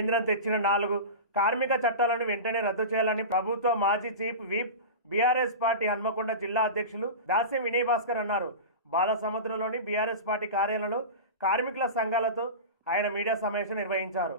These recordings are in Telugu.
కేంద్రం తెచ్చిన నాలుగు కార్మిక చట్టాలను వెంటనే రద్దు చేయాలని ప్రభుత్వ మాజీ chief whip BRS party Hanamkonda జిల్లా అధ్యక్షులు దాస్యం వినయ్ భాస్కర్ అన్నారు. బాలసముద్రంలోని బీఆర్ఎస్ పార్టీ కార్యాలయంలో కార్మికుల సంఘాలతో ఆయన మీడియా సమావేశం నిర్వహించారు.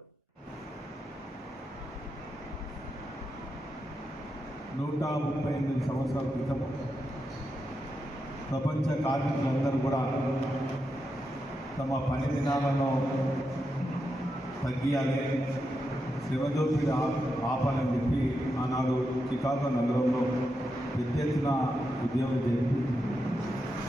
నూట ముప్పై ఎనిమిది సంవత్సరాల క్రితం ప్రపంచ కార్మికులందరూ కూడా తమ పని దినాలను తగ్గియాలి. శ్రమదోపిడి ఆపాలని చెప్పి ఆనాడు చికాగో నగరంలో పెద్ద ఎత్తున ఉద్యోగం చేసి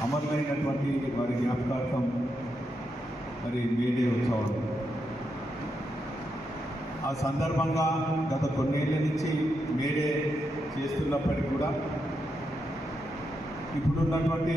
అమరులైనటువంటి వారి జ్ఞాపకార్థం మరి మేడే ఉత్సవాలు ఆ సందర్భంగా గత కొన్నేళ్ళ నుంచి మేడే చేస్తున్నప్పటికీ కూడా ఇప్పుడున్నటువంటి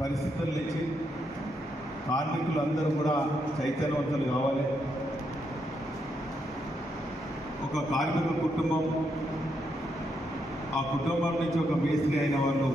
పరిస్థితుల నుంచి కార్మికులు అందరూ కూడా చైతన్యవంతులు కావాలి. ఒక కార్మిక కుటుంబం ఆ కుటుంబం నుంచి ఒక మేస్త్రి అయిన వాళ్ళు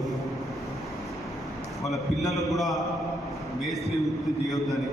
వాళ్ళ పిల్లలు కూడా మేస్త్రి వృత్తి చేయొద్దని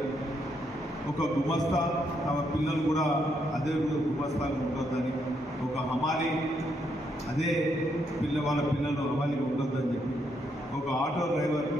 ఒక గుమస్తా తమ పిల్లలు కూడా అదే గుమస్తాగా ఉండొద్దని ఒక హమాలి అదే పిల్ల వాళ్ళ పిల్లలు హమాలిగా ఉండొద్దని చెప్పి ఒక ఆటో డ్రైవర్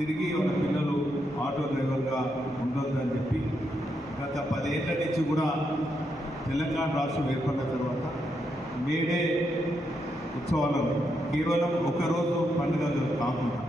తిరిగి వాళ్ళ పిల్లలు ఆటో డ్రైవర్గా ఉండొద్దని చెప్పి గత పదేళ్ళ నుంచి కూడా తెలంగాణ రాష్ట్రం ఏర్పడిన తర్వాత మేడే ఉత్సవాలను కేవలం ఒకరోజు పండుగ కాకుండా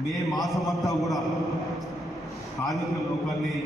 మే మాసమంతా కూడా కార్మిక లోకాన్ని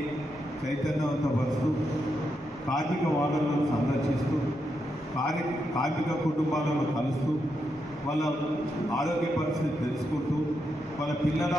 చైతన్యవంతపరుస్తూ కార్మిక వాళ్ళను సందర్శిస్తూ కార్మిక కుటుంబాలను కలుస్తూ వాళ్ళ ఆరోగ్య పరిస్థితి తెలుసుకుంటూ వాళ్ళ పిల్లల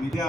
విద్యా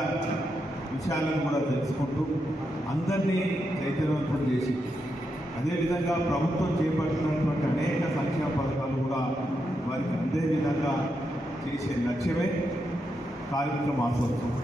విషయాలను కూడా తెలుసుకుంటూ అందరినీ చైతన్యవంతం చేసి అదేవిధంగా ప్రభుత్వం చేపట్టినటువంటి అనేక సంక్షేమ పథకాలు కూడా వారికి అందే విధంగా చేసే లక్ష్యమే కార్మిక మాసోత్సవం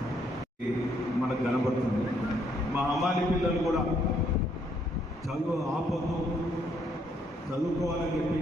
మనకు కనబడుతుంది మా అమ్మాయి పిల్లలు కూడా చదువు ఆపొద్దు. చదువుకోవాలని చెప్పి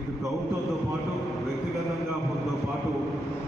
ఇటు ప్రభుత్వంతో పాటు వ్యక్తిగతంగా తో పాటు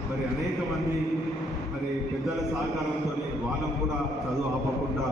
మరి అనేక మంది మరి పెద్దల సహకారంతో వాళ్ళకు కూడా చదువు ఆపకుండా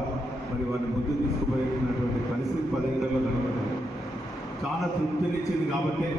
మరి వారిని ముందుకు తీసుకుపోయినటువంటి పరిస్థితి పదేళ్ళలో కనబడింది. చాలా తృప్తినిచ్చింది కాబట్టి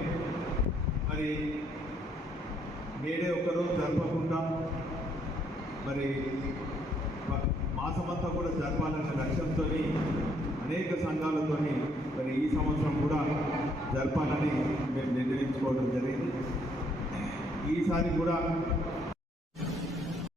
మరి నేడే ఒకరోజు జరపకుండా మరి మాసమంతా కూడా జరపాలనే లక్ష్యంతో అనేక సంఘాలతో మరి ఈ సంవత్సరం కూడా జరపాలని మేము నిర్ణయించుకోవడం జరిగింది. ఈసారి కూడా